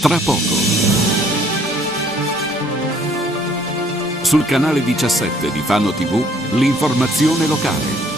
tra poco. Sul canale 17 di Fano TV, l'informazione locale.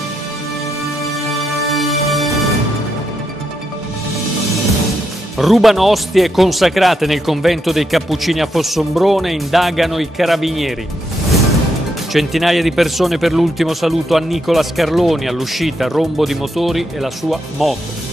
Rubano ostie consacrate nel convento dei Cappuccini a Fossombrone, indagano i carabinieri. Centinaia di persone per l'ultimo saluto a Nicola Scarloni all'uscita, rombo di motori e la sua moto.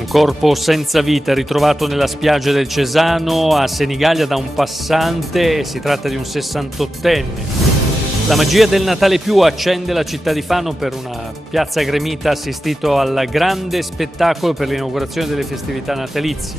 Un corpo senza vita ritrovato nella spiaggia del Cesano a Senigallia da un passante si tratta di un 68enne. La magia del Natale più accende la città di Fano per una piazza gremita assistito al grande spettacolo per l'inaugurazione delle festività natalizie.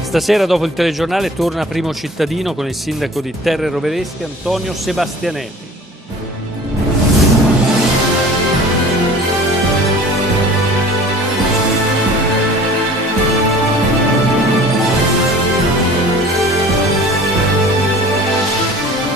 Stasera dopo il telegiornale torna primo cittadino con il sindaco di Terre Roveresche Antonio Sebastianetti.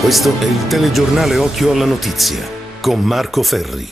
Questo è il telegiornale Occhio alla Notizia con Marco Ferri.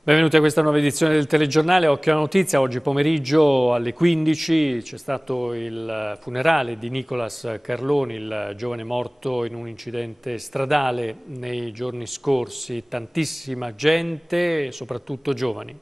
Benvenuti a questa nuova edizione del telegiornale Occhio alla Notizia. Oggi pomeriggio alle 15 c'è stato il funerale di Nicolas Carloni, il giovane morto in un incidente stradale nei giorni scorsi. Tantissima gente, soprattutto giovani.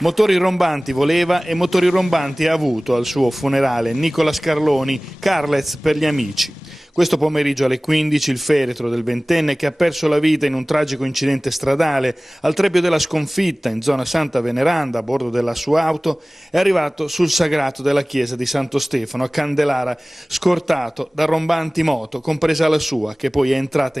Motori rombanti voleva e motori rombanti ha avuto al suo funerale Nicola Scarloni, Carlez per gli amici. Questo pomeriggio alle 15 il feretro del ventenne che ha perso la vita in un tragico incidente stradale al treppio della sconfitta in zona Santa Veneranda a bordo della sua auto è arrivato sul sagrato della chiesa di Santo Stefano a Candelara scortato da rombanti moto compresa la sua che poi è entrata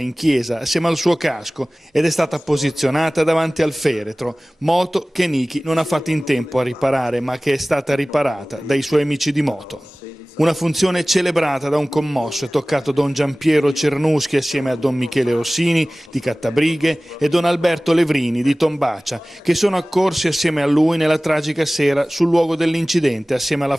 in chiesa assieme al suo casco ed è stata posizionata davanti al feretro moto che Niki non ha fatto in tempo a riparare ma che è stata riparata dai suoi amici di moto. Una funzione celebrata da un commosso e toccato Don Giampiero Cernuschi assieme a Don Michele Rossini di Cattabrighe e Don Alberto Levrini di Tombacia, che sono accorsi assieme a lui nella tragica sera sul luogo dell'incidente assieme alla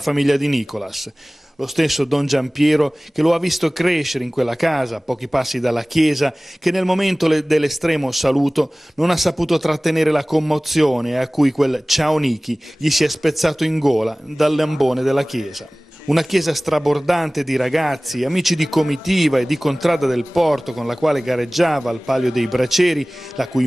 famiglia di Nicolas. Lo stesso Don Giampiero che lo ha visto crescere in quella casa, a pochi passi dalla chiesa, che nel momento dell'estremo saluto non ha saputo trattenere la commozione a cui quel ciao Nichi gli si è spezzato in gola dal lambone della chiesa. Una chiesa strabordante di ragazzi, amici di comitiva e di contrada del porto con la quale gareggiava al palio dei braceri, la cui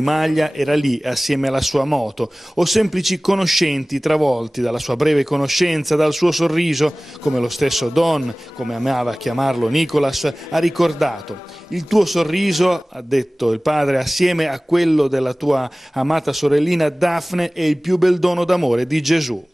maglia era lì assieme alla sua moto, o semplici conoscenti travolti dalla sua breve conoscenza, dal suo sorriso, come lo stesso Don, come amava chiamarlo Nicolas, ha ricordato. Il tuo sorriso, ha detto il padre, assieme a quello della tua amata sorellina Daphne, è il più bel dono d'amore di Gesù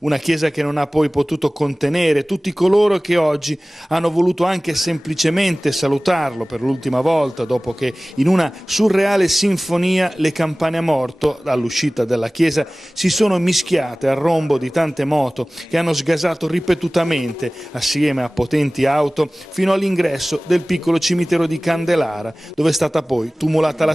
una Chiesa che non ha poi potuto contenere tutti coloro che oggi hanno voluto anche semplicemente salutarlo per l'ultima volta dopo che in una surreale sinfonia le campane a morto all'uscita della Chiesa si sono mischiate al rombo di tante moto che hanno sgasato ripetutamente assieme a potenti auto fino all'ingresso del piccolo cimitero di Candelara dove è stata poi tumulata la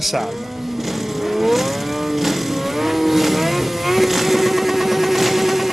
salma.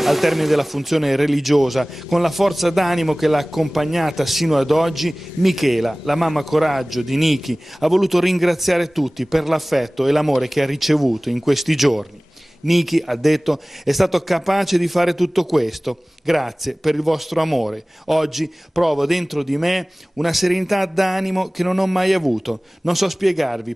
Al termine della funzione religiosa, con la forza d'animo che l'ha accompagnata sino ad oggi, Michela, la mamma coraggio di Niki, ha voluto ringraziare tutti per l'affetto e l'amore che ha ricevuto in questi giorni. Niki, ha detto, è stato capace di fare tutto questo. Grazie per il vostro amore. Oggi provo dentro di me una serenità d'animo che non ho mai avuto. Non so spiegarvi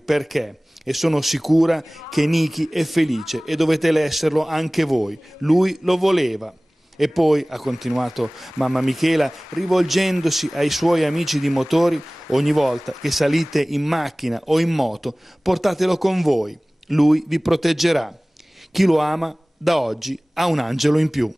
perché e sono sicura che Niki è felice e dovete esserlo anche voi. Lui lo voleva. E poi, ha continuato mamma Michela, rivolgendosi ai suoi amici di motori, ogni volta che salite in macchina o in moto, portatelo con voi. Lui vi proteggerà. Chi lo ama, da oggi ha un angelo in più.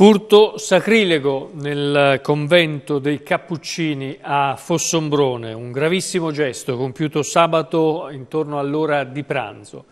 Furto sacrilego nel convento dei Cappuccini a Fossombrone, un gravissimo gesto compiuto sabato intorno all'ora di pranzo.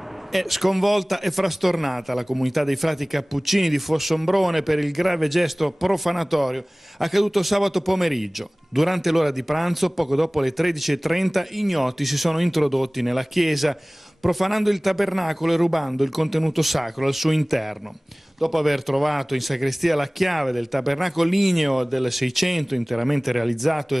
È sconvolta e frastornata la comunità dei frati cappuccini di Fossombrone per il grave gesto profanatorio accaduto sabato pomeriggio. Durante l'ora di pranzo, poco dopo le 13.30, ignoti si sono introdotti nella chiesa, profanando il tabernacolo e rubando il contenuto sacro al suo interno. Dopo aver trovato in sacrestia la chiave del tabernacolo ligneo del 600 interamente realizzato e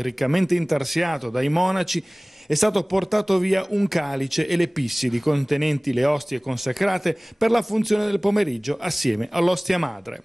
riccamente intarsiato dai monaci, è stato portato via un calice e le pissidi contenenti le ostie consacrate per la funzione del pomeriggio assieme all'ostia madre.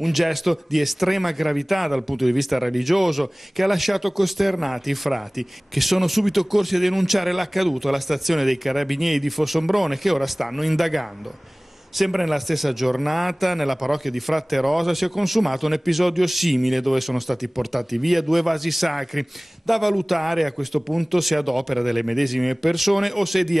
Un gesto di estrema gravità dal punto di vista religioso che ha lasciato costernati i frati che sono subito corsi a denunciare l'accaduto alla stazione dei carabinieri di Fossombrone che ora stanno indagando. Sempre nella stessa giornata, nella parrocchia di Fratte Rosa, si è consumato un episodio simile dove sono stati portati via due vasi sacri, da valutare a questo punto se ad opera delle medesime persone o se di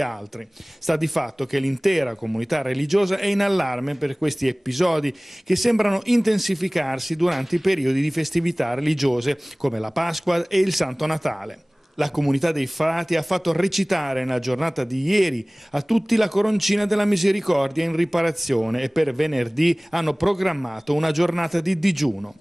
altri. Sta di fatto che l'intera comunità religiosa è in allarme per questi episodi che sembrano intensificarsi durante i periodi di festività religiose come la Pasqua e il Santo Natale. La comunità dei frati ha fatto recitare nella giornata di ieri a tutti la coroncina della misericordia in riparazione e per venerdì hanno programmato una giornata di digiuno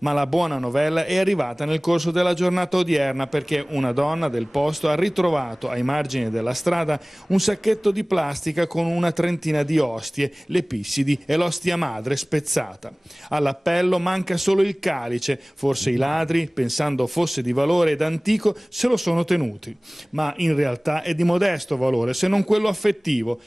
ma la buona novella è arrivata nel corso della giornata odierna perché una donna del posto ha ritrovato ai margini della strada un sacchetto di plastica con una trentina di ostie, le pissidi e l'ostia madre spezzata. All'appello manca solo il calice, forse i ladri, pensando fosse di valore ed antico, se lo sono tenuti, ma in realtà è di modesto valore, se non quello affettivo,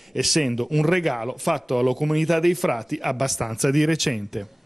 essendo un regalo fatto alla comunità dei frati abbastanza di recente.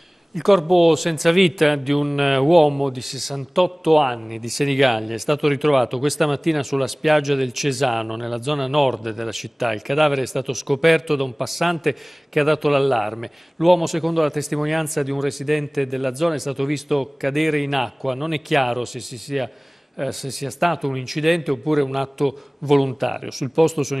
Il corpo senza vita di un eh, uomo di 68 anni di Senigallia è stato ritrovato questa mattina sulla spiaggia del Cesano, nella zona nord della città. Il cadavere è stato scoperto da un passante che ha dato l'allarme. L'uomo, secondo la testimonianza di un residente della zona, è stato visto cadere in acqua. Non è chiaro se si sia eh, se sia stato un incidente oppure un atto volontario. Sul posto sono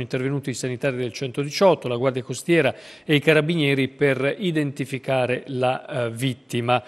intervenuti i sanitari del 118, la Guardia Costiera e i Carabinieri per identificare la eh, vittima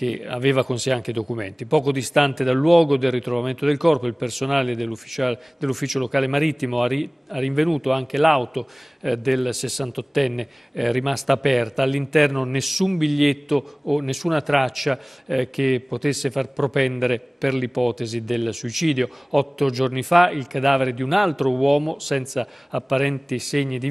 che aveva con sé anche documenti. Poco distante dal luogo del ritrovamento del corpo, il personale dell'ufficio, locale marittimo ha, ri, ha, rinvenuto anche l'auto eh, del 68enne eh, rimasta aperta, all'interno nessun biglietto o nessuna traccia eh, che potesse far propendere per l'ipotesi del suicidio. Otto giorni fa il cadavere di un altro uomo senza apparenti segni di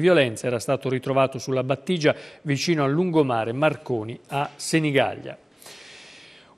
violenza era stato ritrovato sulla battigia vicino al lungomare Marconi a Senigallia.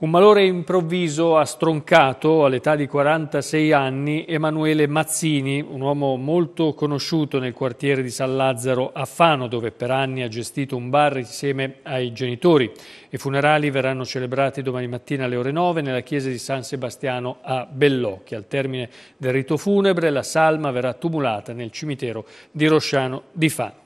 Un malore improvviso ha stroncato all'età di 46 anni Emanuele Mazzini, un uomo molto conosciuto nel quartiere di San Lazzaro a Fano, dove per anni ha gestito un bar insieme ai genitori. I funerali verranno celebrati domani mattina alle ore 9 nella chiesa di San Sebastiano a Bellocchi. Al termine del rito funebre la salma verrà tumulata nel cimitero di Rosciano di Fano.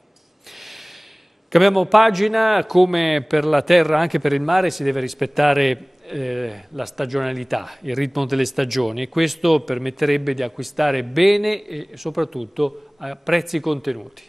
Cambiamo pagina, come per la terra anche per il mare si deve rispettare eh, la stagionalità, il ritmo delle stagioni e questo permetterebbe di acquistare bene e soprattutto a prezzi contenuti.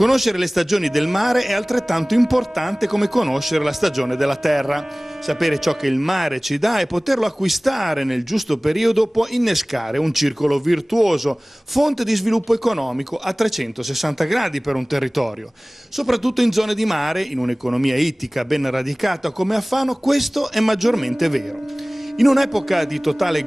Conoscere le stagioni del mare è altrettanto importante come conoscere la stagione della terra. Sapere ciò che il mare ci dà e poterlo acquistare nel giusto periodo può innescare un circolo virtuoso, fonte di sviluppo economico a 360 gradi per un territorio. Soprattutto in zone di mare, in un'economia ittica ben radicata come a Fano, questo è maggiormente vero. In un'epoca di totale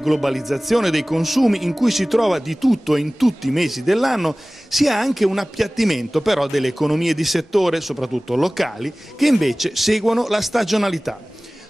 globalizzazione dei consumi in cui si trova di tutto in tutti i mesi dell'anno, si ha anche un appiattimento però delle economie di settore, soprattutto locali, che invece seguono la stagionalità.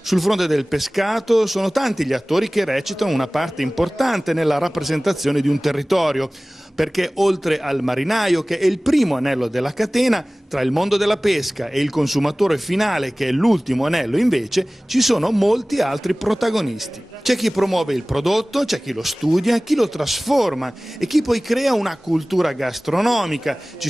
Sul fronte del pescato sono tanti gli attori che recitano una parte importante nella rappresentazione di un territorio perché oltre al marinaio, che è il primo anello della catena, tra il mondo della pesca e il consumatore finale, che è l'ultimo anello invece, ci sono molti altri protagonisti. C'è chi promuove il prodotto, c'è chi lo studia, chi lo trasforma e chi poi crea una cultura gastronomica. Ci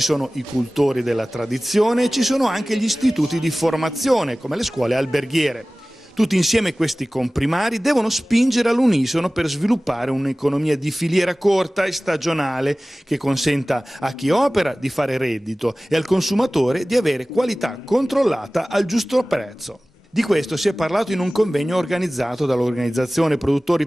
sono i cultori della tradizione e ci sono anche gli istituti di formazione, come le scuole alberghiere. Tutti insieme questi comprimari devono spingere all'unisono per sviluppare un'economia di filiera corta e stagionale che consenta a chi opera di fare reddito e al consumatore di avere qualità controllata al giusto prezzo. Di questo si è parlato in un convegno organizzato dall'organizzazione Produttori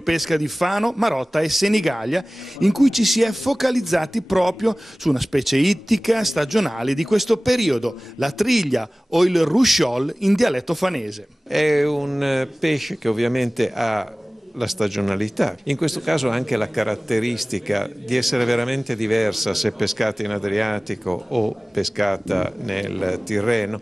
Pesca di Fano, Marotta e Senigallia, in cui ci si è focalizzati proprio su una specie ittica stagionale di questo periodo, la triglia o il rusciol in dialetto fanese. È un eh, pesce che ovviamente ha la stagionalità. In questo caso anche la caratteristica di essere veramente diversa se pescata in Adriatico o pescata nel Tirreno,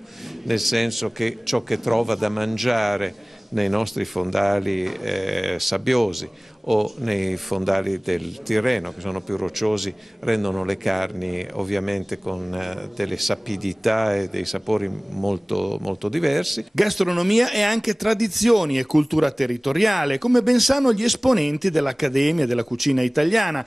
nel senso che ciò che trova da mangiare nei nostri fondali eh, sabbiosi o nei fondali del Tirreno che sono più rocciosi rendono le carni ovviamente con eh, delle sapidità e dei sapori molto, molto diversi. Gastronomia e anche tradizioni e cultura territoriale come ben sanno gli esponenti dell'Accademia della Cucina Italiana,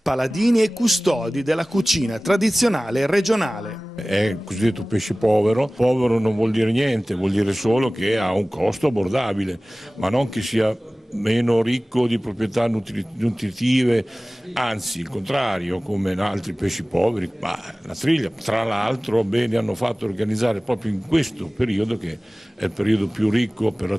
paladini e custodi della cucina tradizionale regionale. È il cosiddetto pesce povero, povero non vuol dire niente, vuol dire solo che ha un costo abbordabile, ma non che sia meno ricco di proprietà nutritive, anzi il contrario, come in altri pesci poveri. Ma la triglia, tra l'altro, bene hanno fatto organizzare proprio in questo periodo, che è il periodo più ricco per la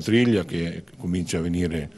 triglia, che comincia a venire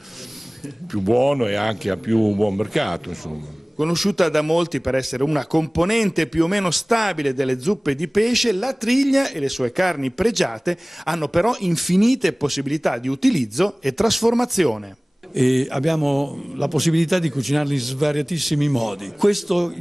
più buono e anche a più buon mercato. Insomma. Conosciuta da molti per essere una componente più o meno stabile delle zuppe di pesce, la triglia e le sue carni pregiate hanno però infinite possibilità di utilizzo e trasformazione e abbiamo la possibilità di cucinarli in svariatissimi modi. Questo,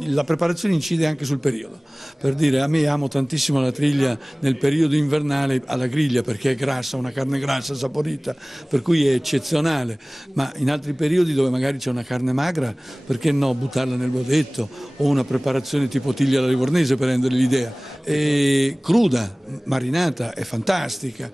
la preparazione incide anche sul periodo. Per dire, a me amo tantissimo la triglia nel periodo invernale alla griglia perché è grassa, una carne grassa, saporita, per cui è eccezionale, ma in altri periodi dove magari c'è una carne magra, perché no buttarla nel bodetto o una preparazione tipo tiglia alla livornese per rendere l'idea. E cruda, marinata, è fantastica.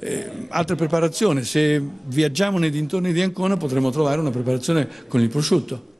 E altre preparazioni, se viaggiamo nei dintorni dintorni di Ancona potremo trovare una preparazione con il prosciutto.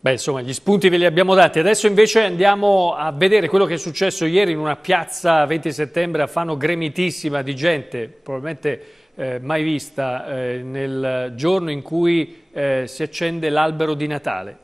Beh, insomma, gli spunti ve li abbiamo dati. Adesso invece andiamo a vedere quello che è successo ieri in una piazza 20 settembre a Fano gremitissima di gente, probabilmente eh, mai vista, eh, nel giorno in cui eh, si accende l'albero di Natale.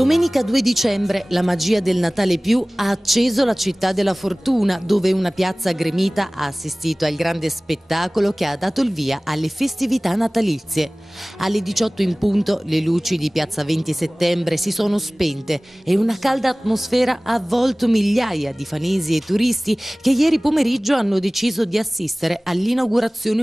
Domenica 2 dicembre la magia del Natale Più ha acceso la città della fortuna dove una piazza gremita ha assistito al grande spettacolo che ha dato il via alle festività natalizie. Alle 18 in punto le luci di piazza 20 settembre si sono spente e una calda atmosfera ha avvolto migliaia di fanesi e turisti che ieri pomeriggio hanno deciso di assistere all'inaugurazione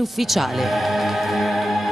ufficiale.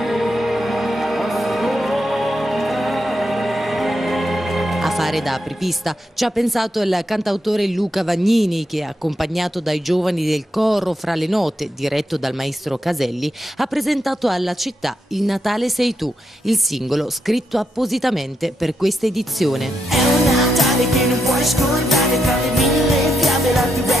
Fare da apripista. Ci ha pensato il cantautore Luca Vagnini che, accompagnato dai giovani del coro Fra le note, diretto dal maestro Caselli, ha presentato alla città Il Natale sei tu, il singolo scritto appositamente per questa edizione. È un Natale che non puoi scordare tra le mille fiabe la più bella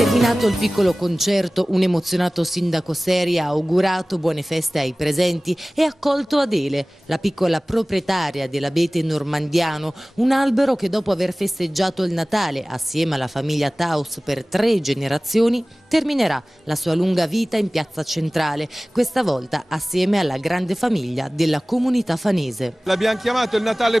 Terminato il piccolo concerto, un emozionato sindaco Seri ha augurato buone feste ai presenti e accolto Adele, la piccola proprietaria dell'abete normandiano, un albero che dopo aver festeggiato il Natale assieme alla famiglia Taus per tre generazioni, terminerà la sua lunga vita in piazza centrale, questa volta assieme alla grande famiglia della comunità fanese. L'abbiamo chiamato il Natale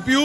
più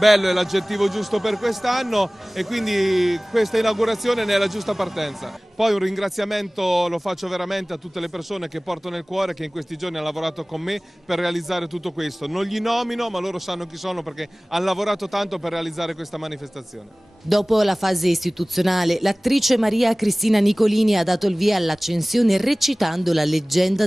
bello è l'aggettivo giusto per quest'anno e quindi questa inaugurazione ne è la giusta partenza. Poi un ringraziamento lo faccio veramente a tutte le persone che porto nel cuore che in questi giorni hanno lavorato con me per realizzare tutto questo. Non gli nomino ma loro sanno chi sono perché hanno lavorato tanto per realizzare questa manifestazione. Dopo la fase istituzionale, l'attrice Maria Cristina Nicolini ha dato il via all'accensione recitando la leggenda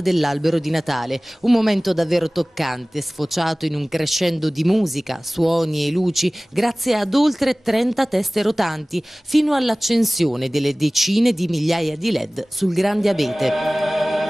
dell'albero di Natale. Un momento davvero toccante, sfociato in un crescendo di musica, suoni e luci, grazie ad oltre 30 teste rotanti, fino all'accensione delle decine di migliaia di LED sul grande abete.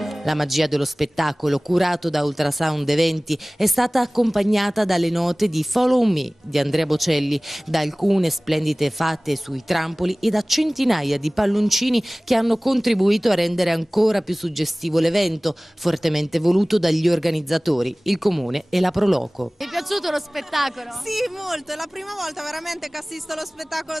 La magia dello spettacolo, curato da Ultrasound Eventi, è stata accompagnata dalle note di Follow Me di Andrea Bocelli, da alcune splendide fatte sui trampoli e da centinaia di palloncini che hanno contribuito a rendere ancora più suggestivo l'evento, fortemente voluto dagli organizzatori, il Comune e la Proloco. Ti è piaciuto lo spettacolo? Sì, molto. È la prima volta veramente che assisto allo spettacolo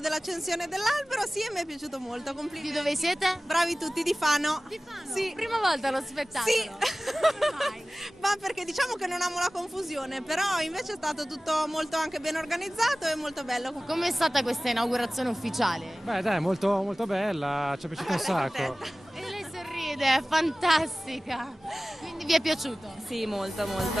dell'accensione dell'albero. Sì, e mi è piaciuto molto. Complimenti. Di dove siete? Bravi tutti, di Fano. Di Fano? Sì. Prima volta lo spettacolo? Sì, ma perché diciamo che non amo la confusione, però invece è stato tutto molto anche ben organizzato e molto bello. Com'è stata questa inaugurazione ufficiale? Beh dai, molto, molto bella, ci è piaciuto un sacco. E lei sorride, è fantastica. Quindi vi è piaciuto? Sì, molto, molto.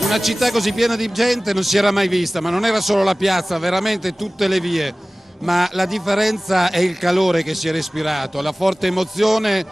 Una città così piena di gente non si era mai vista, ma non era solo la piazza, veramente tutte le vie. Ma la differenza è il calore che si è respirato, la forte emozione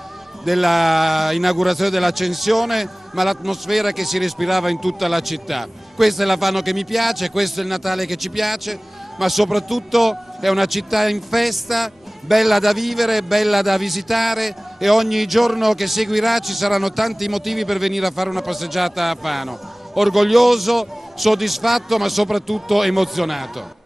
dell'inaugurazione dell'accensione, ma l'atmosfera che si respirava in tutta la città. Questa è la Fano che mi piace, questo è il Natale che ci piace, ma soprattutto è una città in festa, bella da vivere, bella da visitare e ogni giorno che seguirà ci saranno tanti motivi per venire a fare una passeggiata a Fano orgoglioso, soddisfatto ma soprattutto emozionato.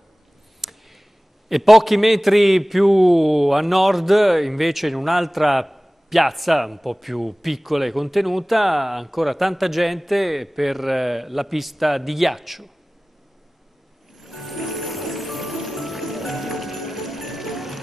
E pochi metri più a nord, invece in un'altra piazza un po' più piccola e contenuta, ancora tanta gente per eh, la pista di ghiaccio.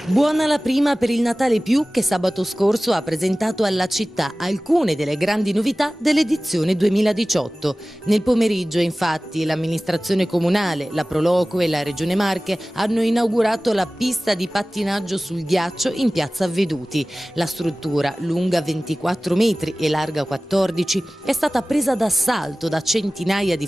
Buona la prima per il Natale Più che sabato scorso ha presentato alla città alcune delle grandi novità dell'edizione 2018. Nel pomeriggio infatti l'amministrazione comunale, la Proloco e la Regione Marche hanno inaugurato la pista di pattinaggio sul ghiaccio in piazza Veduti. La struttura, lunga 24 metri e larga 14, è stata presa d'assalto da centinaia di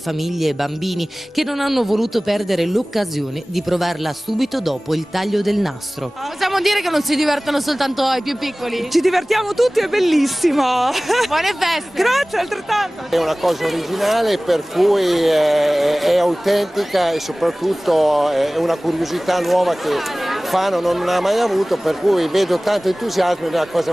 famiglie e bambini che non hanno voluto perdere l'occasione di provarla subito dopo il taglio del nastro. Possiamo dire che non si divertono soltanto i più piccoli? Ci divertiamo tutti, è bellissimo. Buone feste. Grazie, altrettanto. È una cosa originale per cui è, è autentica e soprattutto è una curiosità nuova che Fano non ha mai avuto, per cui vedo tanto entusiasmo ed è una cosa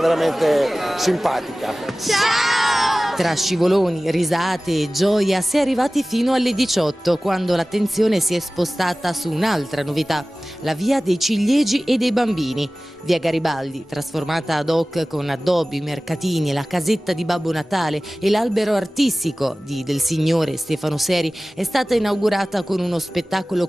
veramente simpatica. Ciao! Tra scivoloni, risate e gioia si è arrivati fino alle 18 quando l'attenzione si è spostata su un'altra novità, la via dei ciliegi e dei bambini. Via Garibaldi, trasformata ad hoc con addobbi, mercatini, la casetta di Babbo Natale e l'albero artistico di, del signore Stefano Seri, è stata inaugurata con uno spettacolo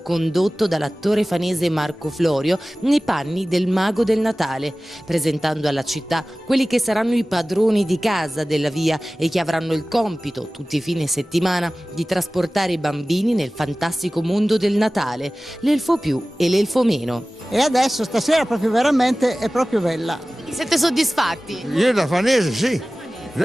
condotto dall'attore fanese Marco Florio nei panni del mago del Natale, presentando alla città quelli che saranno i padroni di casa della via e che avranno il compito, tutti i fine settimana, di trasportare i bambini nel fantastico mondo del Natale, l'elfo più e l'elfo meno. E adesso stasera proprio veramente è proprio bella. Siete soddisfatti? Io da fanese sì.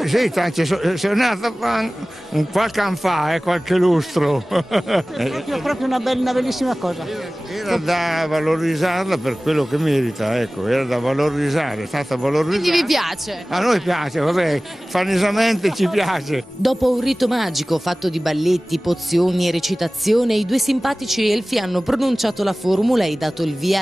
Sì, tanto so- sono nato qua un qualche anno fa, eh, qualche lustro. Proprio, proprio una, bella- una bellissima cosa. Era da valorizzarla per quello che merita, ecco, era da valorizzare, è stata valorizzata. Quindi vi piace? A noi piace, vabbè, fanesamente ci piace. Dopo un rito magico fatto di balletti, pozioni e recitazione, i due simpatici elfi hanno pronunciato la formula e dato il via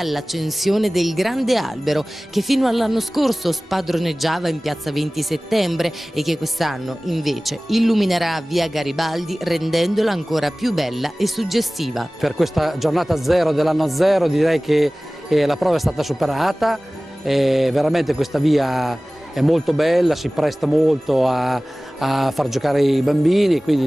all'accensione del grande albero che fino all'anno scorso spadroneggiava in piazza 20 settembre e che quest'anno invece illuminerà via Garibaldi rendendola ancora più bella e suggestiva. Per questa giornata zero dell'anno zero direi che eh, la prova è stata superata, eh, veramente questa via è molto bella, si presta molto a, a far giocare i bambini, quindi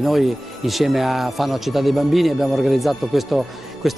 noi insieme a Fano Città dei Bambini abbiamo organizzato questa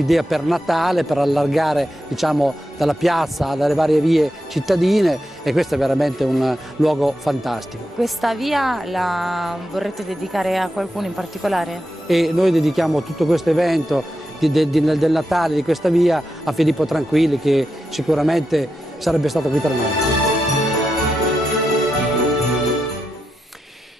idea per Natale, per allargare diciamo, dalla piazza dalle varie vie cittadine e questo è veramente un luogo fantastico. Questa via la vorrete dedicare a qualcuno in particolare? E noi dedichiamo tutto questo evento di, di, del Natale di questa via a Filippo Tranquilli che sicuramente sarebbe stato qui tra noi.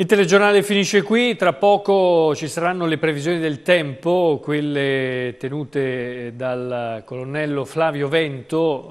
Il telegiornale finisce qui, tra poco ci saranno le previsioni del tempo, quelle tenute dal colonnello Flavio Vento,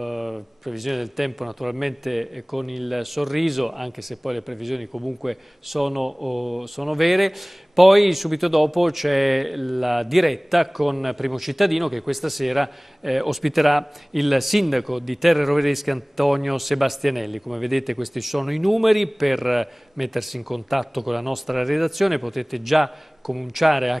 eh, previsioni del tempo naturalmente con il sorriso, anche se poi le previsioni comunque sono, oh, sono vere. Poi subito dopo c'è la diretta con Primo Cittadino che questa sera eh, ospiterà il sindaco di Terre Roveresche Antonio Sebastianelli. Come vedete questi sono i numeri per mettersi in contatto con la nostra redazione, potete già cominciare a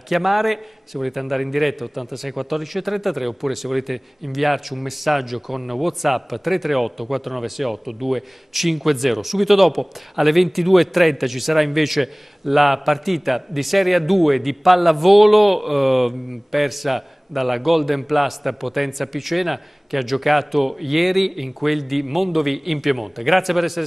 chiamare se volete andare in diretta 86 14 33 oppure se volete inviarci un messaggio con Whatsapp 338 4968 250. Subito dopo alle 22.30 ci sarà invece la partita di Serie A2 di pallavolo eh, persa dalla Golden Plast Potenza Picena che ha giocato ieri in quel di Mondovi in Piemonte. Grazie per essere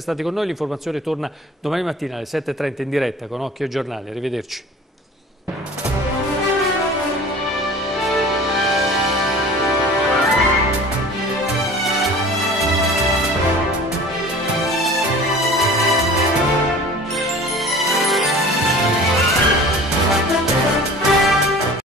stati con noi, l'informazione torna domani mattina alle 7.30 in diretta con Occhio ai Giornali. Arrivederci. Thank you